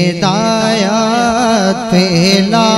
हिदायत पेला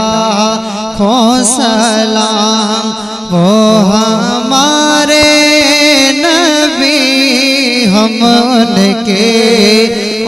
सलाम वो हमारे नबी, हम उनके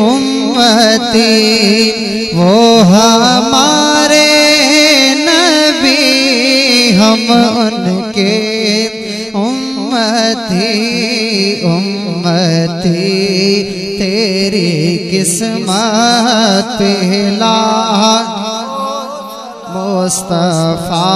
उम्मती, वो हमारे नबी, हम उनके उम्मती उम्मती, तेरी किस्मत पहला मुस्तफ़ा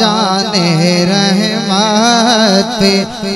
जाने रहमत,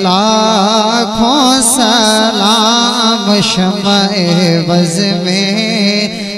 लाखों सलाम शमए बज में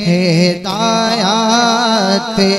हिदायत पे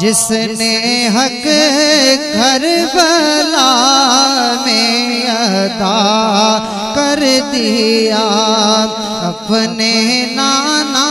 जिसने हक घर बला दिया, अपने नाना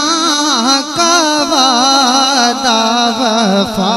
का वादा वफा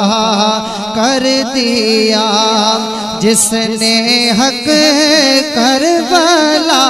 कर दिया। जिसने हक कर बला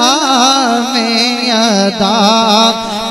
में अदा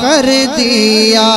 कर दिया,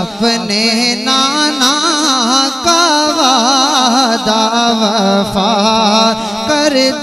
अपने नाना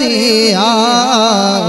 दिया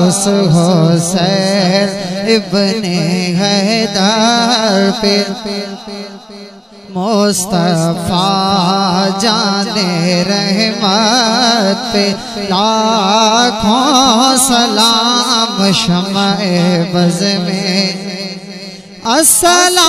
उस हुसैन इब्ने हैदर पे। मुस्तफ़ा जाने रहमत पे। लाखों सलाम शमए बज में अस्सलाम,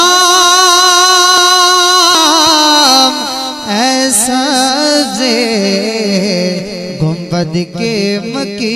ऐसा जे गुंबद के मकीर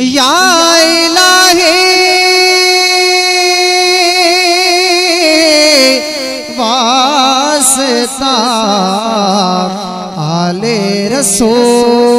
या इलाही वास्ता आले रसूल।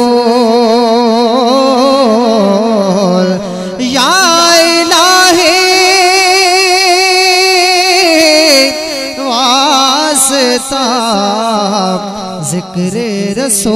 जिक्र रसूल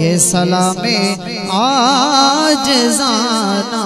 ये सलामे आज जाना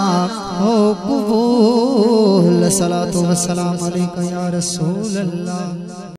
हो कबूल सलातो वसलाम अलैका या रसूल अल्लाह